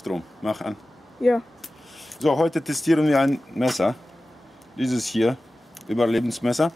Strom. Mach an. Ja. So, heute testieren wir ein Messer. Dieses hier, Überlebensmesser.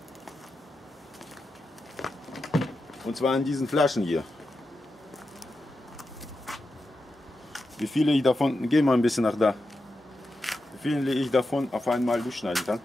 Und zwar in diesen Flaschen hier. Wie viele ich davon, geh mal ein bisschen nach da. Wie viele ich davon auf einmal durchschneiden kann.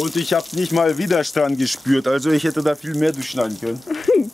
Und ich habe nicht mal Widerstand gespürt, also ich hätte da viel mehr durchschneiden können.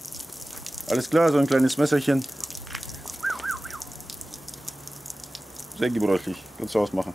Alles klar, so ein kleines Messerchen. Sehr gebräuchlich, kannst du ausmachen.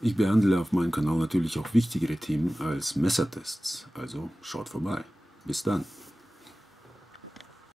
Ich behandle auf meinem Kanal natürlich auch wichtigere Themen als Messertests, also schaut vorbei. Bis dann.